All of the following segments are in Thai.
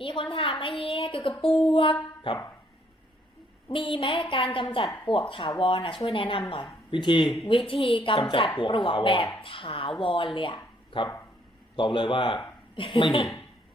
มีคนถามไอ้เกี่ยวกับปลวก ครับ มีไหมการกำจัดปลวกถาวรนะช่วยแนะนำหน่อย วิธี วิธีกำจัดกำจัดปลวกปลวกถาวรแบบถาวรเลยอะครับตอบเลยว่าไม่มี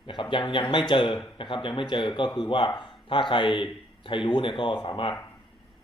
นะครับยังยังไม่เจอนะครับ ยังไม่เจอก็คือว่าถ้าใครใครรู้เนี่ยก็สามารถ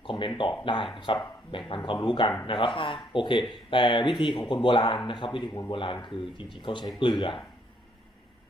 คอมเมนต์ตอบได้นะครับ แบ่งปันความรู้กันนะครับค่ะโอเค แต่วิธีของคนโบราณนะครับ วิธีของคนโบราณคือจริงๆเขาใช้เกลือ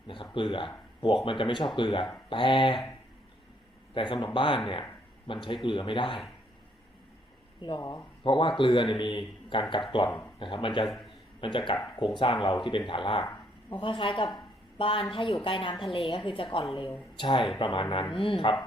นะครับ เกลือ ปลวกมันจะไม่ชอบเกลือ แต่ แต่สำหรับบ้านเนี่ย มันใช้เกลือไม่ได้หรอ เพราะว่าเกลือเนี่ยมีการกัดกร่อนนะครับ มันจะมันจะกัดโครงสร้างเราที่เป็นฐานรากมันคล้ายๆกับบ้านถ้าอยู่ใกล้น้ำทะเลก็คือจะก่อนเร็ว ใช่ประมาณนั้นอืมครับ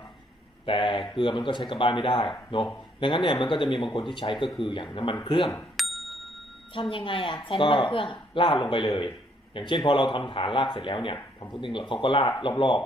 แต่เกลือมันก็ใช้กับบ้านไม่ได้เนาะดังนั้นเนี่ยมันก็จะมีบางคนที่ใช้ก็คืออย่างน้ำมันเครื่องทำยังไงอะใช้น้ำมันเครื่องอะราดลงไปเลย อย่างเช่นพอเราทำฐานรากเสร็จแล้วเนี่ยทำพุดดิ้งแล้วเขาก็ราดรอบ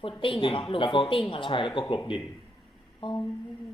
ฟุตติ้งๆเหรอหรือแล้วก็ฟุตติ้งเหรอใช่แล้วก็กลบดินอ๋อ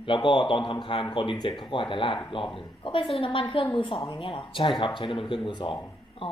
แล้วก็ตอนทำคานคอดินเสร็จเขาก็อาจจะราดอีกรอบหนึ่งก็ไปซื้อน้ำมันเครื่องมือสองอย่างเงี้ยเหรอใช่ครับใช้น้ำมันเครื่องมือสองอ๋อ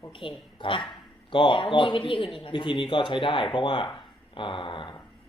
โอเคครับอะก็แล้วก็มีวิธีอื่นอีกไหมคะวิธีนี้ก็ใช้ได้ เพราะว่าอ่า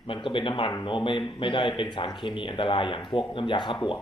มันก็เป็นน้ำมันเนาะไม่ไม่ได้เป็นสารเคมีอันตรายอย่างพวกน้ำยาฆ่าปลวก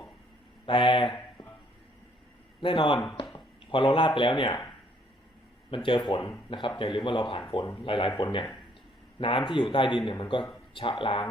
แต่แน่นอน พอเราราดไปแล้วเนี่ย มันเจอฝนนะครับอย่าลืมว่าเราผ่านฝนหลาย ๆ ฝนเนี่ย น้ำที่อยู่ใต้ดินเนี่ยมันก็ชะล้าง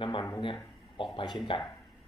น้ำมันพวกเนี้ยออกไปเช่นกัน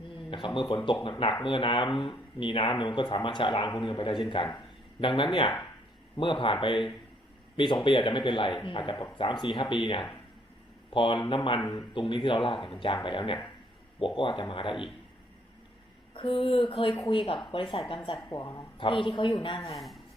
อืมนะครับ เมื่อฝนตกหนักๆเมื่อน้ำมีน้ำเนี่ยมันก็สามารถชะล้างพวกนี้ไปได้เช่นกัน ดังนั้นเนี่ย เมื่อผ่านไปปีสองปีอาจจะไม่เป็นไร อาจจะแบบสามสี่ห้าปีเนี่ย พอน้ำมันตรงนี้ที่เราลาดเนี่ยมันจางไปแล้วเนี่ยบวกก็อาจจะมาได้อีก คือเคยคุยกับบริษัทกำจัดปลวกเนาะครับที่ที่เขาอยู่หน้างานอะครับ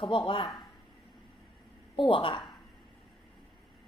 เขาบอกว่าปลวกอะ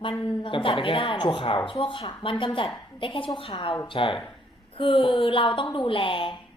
มันกำกำจัจัดดได้ไม่แค่ได้หรอกชั่วคราวชั่วคราวมันกำจัดได้แค่ชั่วคราว ใช่ คือเราต้องดูแล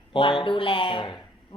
เพราะหมั่นดูแลใช่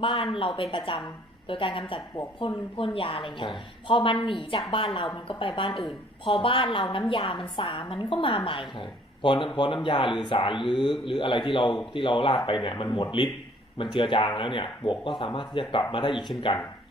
บ้านเราเป็นประจำโดยการกำจัดปลวกพ่นพ่นยาอะไรเงี้ใช่ยพอมันหนีจากบ้านเรามันก็ไปบ้านอื่น พอบ้านเราน้ำยามันสามันก็มาใหม่ใช่พอน้ำพอน้ำยาหรือสารหรือหรืออะไรที่เราที่เราลาดไปเนี่ย มันหมดฤทธิ์มันเจือจางแล้วเนี่ยบวกก็สามารถที่จะกลับมาได้อีกเช่นกันอืม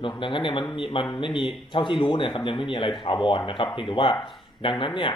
เนอะดังนั้นเนี่ยมันมีมันไม่มีเท่าที่รู้เนี่ยครับยังไม่มีอะไรถาวรนะครับ เพียงแต่ว่าดังนั้นเนี่ย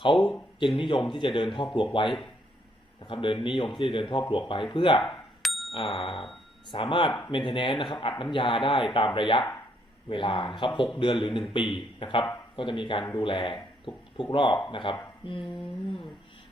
เขาจึงนิยมที่จะเดินท่อปลวกไว้นะครับ เดินนิยมที่จะเดินท่อปลวกไว้เพื่ออาสามารถเมนเทนแนนนะครับอัดน้ำยาได้ตามระยะเวลาครับหกเดือนหรือหนึ่งปีนะครับ ก็จะมีการดูแลทุกทุกรอบนะครับ อืม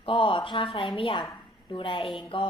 ก็ถ้าใครไม่อยากดูแลเองก็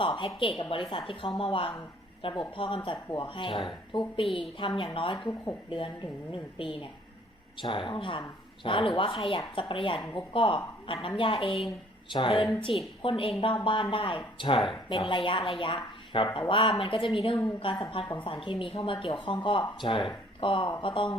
ต่อแพ็กเกจกับบริษัทที่เขามาวาง ระบบท่อกำจัดปลวกให้ใช่ทุกปีทำอย่างน้อยทุกหกเดือนถึงหนึ่งปีเนี่ยใช่ต้องทใช่ำแล้วหรือว่าใครอยากจะประหยัดงบก็อัดน้ำยาเองใช่เดินฉีดพ่นเองรอบบ้านได้ ใช่ เป็นครับระยะระยะครับแต่ว่ามันก็จะมีเรื่องการสัมผัสของสารเคมีเข้ามาเกี่ยวข้องก็ ใช่ ก็ก็ต้อง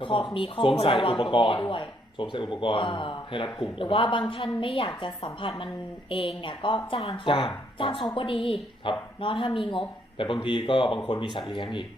ก็ต้องข้อมีข้อสวมใส่ควรระวังอุปกรณ์ตงนี้ด้วยสวมใส่อุปกรณ์เอ่อให้รัดกลุ่ม หรือว่าบางท่านไม่อยากจะสัมผัสมันเองเนี่ยก็จ้างเขาจ้างจ้างเขาก็ดี ครับเนาะถ้ามีงบ แต่บางทีก็บางคนมีสัตว์เลี้ยงอีก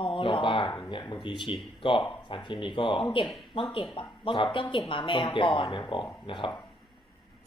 อ๋อเหรรออบบ้านอย่างเงี้ยบางทีฉีดก็สารเคมีก็ต้องเก็บต้องเก็บอะต้องครับต้องเก็บหมาแมต้อวงเก็บก่อมานแมวก่อนนะครับ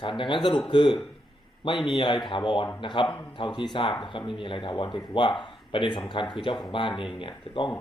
การดังนั้นสรุปคือไม่มีอะไรถาวรนะครับอืมเท่าที่ทราบนะครับไม่มีอะไรถาวรแต่ถือว่าประเด็นสำคัญคือเจ้าของบ้านเองเนี่ยจะต้อง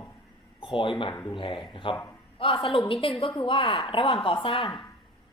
คอยหมั่นดูแลนะครับก็สรุปนิดนึงก็คือว่าระหว่างก่อสร้าง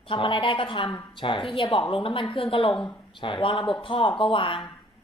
ทำครับอะไรได้ก็ทำใช่ที่เฮียบอกลงน้ำมันเครื่องก็ลงใช่วางระบบท่อก็วาง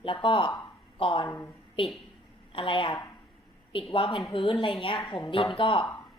แล้วก็ก่อน ปิดอะไรอะปิดวางแผ่นพื้นอะไรเงี้ย ผมดินก็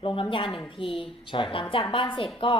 ลงน้ำยาหนึ่งที ใช่คหรัลับงจากบ้านเสร็จก็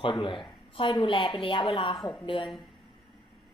คอยดูแลค่อยดูแลเป็นระยะเวลาหกเดือน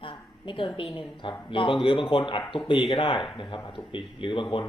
อะไม่เกินปีหนึ่งครับหรือบางหรือบางคนอัดทุกปีก็ได้นะครับอัดทุกปี หรือบางคน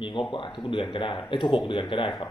มีงบก็อัดทุกเดือนก็ได้เอ้ยทุกหกเดือนก็ได้ครับ